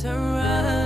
surround